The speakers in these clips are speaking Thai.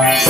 แรกๆ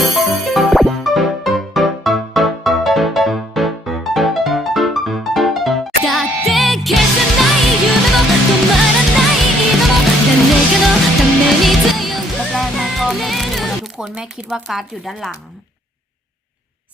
แม่ก็ไม่ได้นะทุกคนแม่คิดว่าการ์ดอยู่ด้านหลัง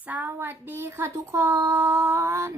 สวัสดีค่ะทุกคน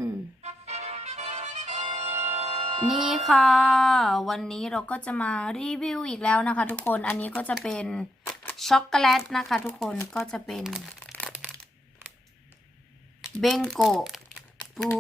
นี่ค่ะ วันนี้เราก็จะมารีวิวอีกแล้วนะคะ ทุกคนอันนี้ก็จะเป็น ช็อกโกแลตนะคะทุกคนก็จะเป็นเบงโกบู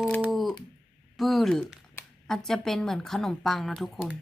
บูรุอาจจะเป็นเหมือนขนมปังนะทุกคน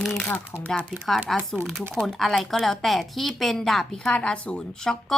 นี่ค่ะของดาบพิฆาตอาสูรทุกคนอะไรก็แล้วแต่ที่เป็นดาบพิฆาตอาสูรช็อกโก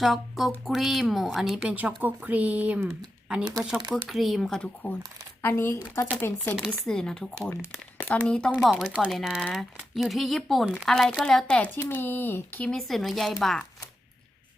ช็อกโกครีมอันนี้เป็นช็อกโกครีม อันนี้ก็ช็อกโกครีมค่ะทุกคน อันนี้ก็จะเป็นเซนอิสึนะทุกคน ตอนนี้ต้องบอกไว้ก่อนเลยนะ อยู่ที่ญี่ปุ่นอะไรก็แล้วแต่ที่มีคิมิสึโนะยายบะ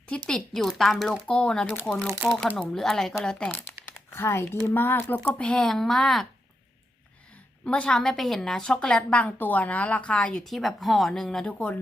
ที่ติดอยู่ตามโลโก้นะทุกคนโลโก้ขนมหรืออะไรก็แล้วแต่ขายดีมากแล้วก็แพงมาก เมื่อเช้าแม่ไปเห็นนะช็อกโกแลตบางตัวนะ ราคาอยู่ที่แบบห่อหนึ่งนะทุกคน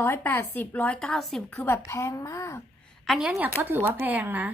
ร้อยแปดสิบร้อยเก้าสิบคือแบบแพงมาก อันนี้เนี่ยก็ถือว่าแพงนะ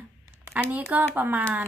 อันนี้ก็ประมาณ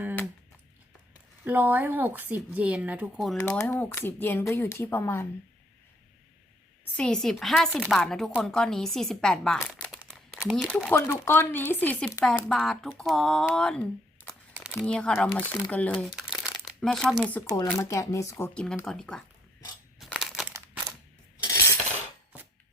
ร้อยหกสิบเยนนะทุกคนร้อยหกสิบเยนก็อยู่ที่ประมาณสี่สิบห้าสิบบาทนะทุกคนก้อนนี้สี่สิบแปดบาท นี่ทุกคนดูก้อนนี้สี่สิบแปดบาททุกคน นี่ค่ะเรามาชิมกันเลย แม่ชอบเนสโกเรามาแกะเนสโกกินกันก่อนดีกว่า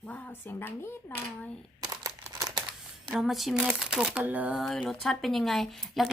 ว้าว เสียงดังนิดหน่อย เรามาชิมเนสโกกันเลย รสชาติเป็นยังไง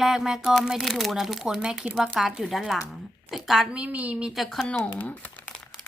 แรก ๆ แม่ก็ไม่ได้ดูนะทุกคนแม่คิดว่าการ์ดอยู่ด้านหลัง แต่การ์ดไม่มีมีแต่ขนม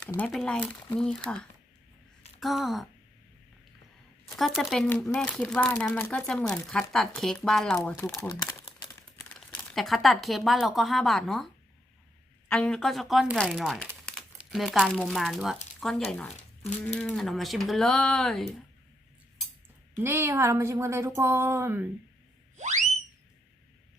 แต่ไม่เป็นไรนี่ค่ะ ก็ ก็จะเป็นแม่คิดว่านะ มันก็จะเหมือนคัตตัดเค้กบ้านเราอะทุกคน แต่คัตตัดเค้กบ้านเราก็ห้าบาทเนาะอันนี้ก็จะก้อนใหญ่หน่อยในการมุมมาด้วยก้อนใหญ่หน่อย อืมเรามาชิมกันเลย นี่ค่ะ เรามาชิมกันเลยทุกคน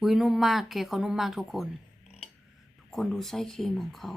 อุ้ยนุ่มมากเคเขานุ่มมากทุกคน ทุกคนดูไส้ครีมของเขา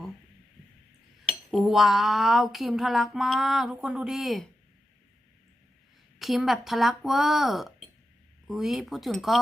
ว้าวครีมทะลักมาก ทุกคนดูดิครีมแบบทะลักเวอร์อุ้ยพูดถึงก็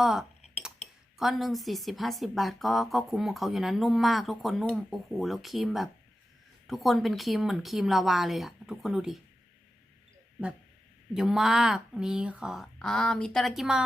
ก้อนหนึ่งสี่สิบห้าสิบาทก็ก็คุ้มของเขาอยู่นะนุ่มมากทุกคนนุ่มโอ้โหแล้วครีมแบบ ทุกคนเป็นครีมเหมือนครีมลาวาเลยอะทุกคนดูดิ แบบเยอะมากนี่ค่ะ อ่ามิตารากิมา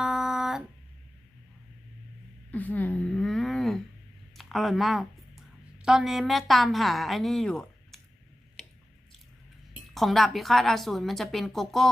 อือหืออร่อยมาก ตอนนี้แม่ตามหาไอ้นี่อยู่ ของดาบพิฆาตอาสูรมันจะเป็นโกโก้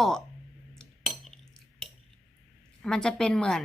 มันจะเป็นเหมือน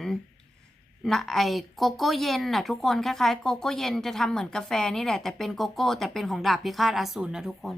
นะไอโกโก้เย็นน่ะทุกคนคล้ายๆโกโก้เย็นจะทำเหมือนกาแฟนี่แหละแต่เป็นโกโก้ แต่เป็นของดาบพิฆาตอาสูรนะทุกคน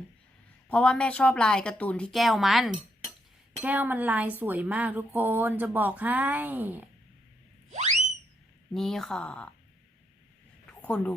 เพราะว่าแม่ชอบลายการ์ตูนที่แก้วมัน แก้วมันลายสวยมากทุกคนจะบอกให้ นี่ค่ะ ทุกคนดู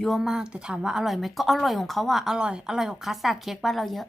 ยั่วมากแต่ถามว่าอร่อยไหมก็อร่อยของเขาอะอร่อยอร่อยกว่าคัสตาร์ดเค้กบ้านเราเยอะ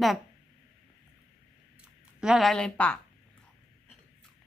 แบบละลายในปาก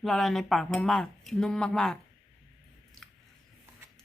ละลายในปากมากๆนุ่มมาก ๆ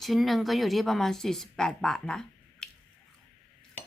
ชิ้นหนึ่งก็อยู่ที่ประมาณสี่สิบแปดบาทนะ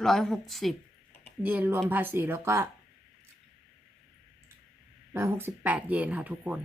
ร้อยหกสิบเยนรวมภาษีแล้วก็ร้อยหกสิบแปดเยนค่ะทุกคน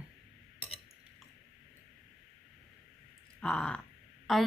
อ่าอื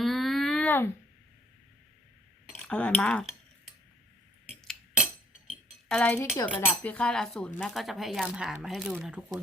มอร่อยมาก อะไรที่เกี่ยวกับดาบพิฆาตอสูรแม่ก็จะพยายามหามาให้ดูนะทุกคน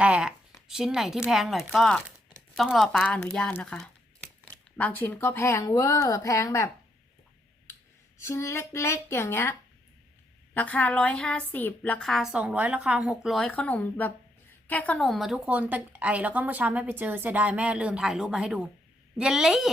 แต่ชิ้นไหนที่แพงหน่อยก็ต้องรอป้าอนุญาตนะคะ บางชิ้นก็แพงเวอร์แพงแบบ ชิ้นเล็กๆอย่างเงี้ย ราคาร้อยห้าสิบราคาสองร้อยราคาหกร้อยขนมแบบแค่ขนมมาทุกคนแต่ไอแล้วก็เมื่อเช้าแม่ไปเจอเสียดายแม่ลืมถ่ายรูปมาให้ดู เยลลี่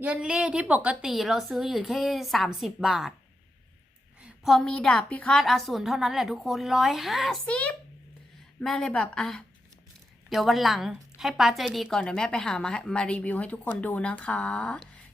เยลลี่ที่ปกติเราซื้ออยู่แค่สามสิบบาท พอมีดาบพิฆาตอาสูรเท่านั้นแหละทุกคนร้อยห้าสิบ แม่เลยแบบอะเดี๋ยววันหลังให้ป้าใจดีก่อนเดี๋ยวแม่ไปหามามารีวิวให้ทุกคนดูนะคะ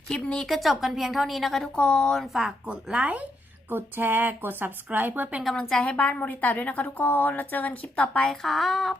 คลิปนี้ก็จบกันเพียงเท่านี้นะคะทุกคนฝากกดไลค์กดแชร์ กด subscribe เพื่อเป็นกำลังใจให้บ้านโมริตาด้วยนะคะทุกคน แล้วเจอกันคลิปต่อไปครับ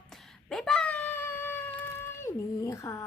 บ๊ายบาย นี่ค่ะ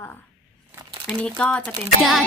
อันนี้ก็จะเป็นการ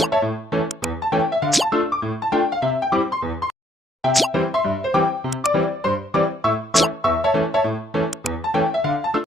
you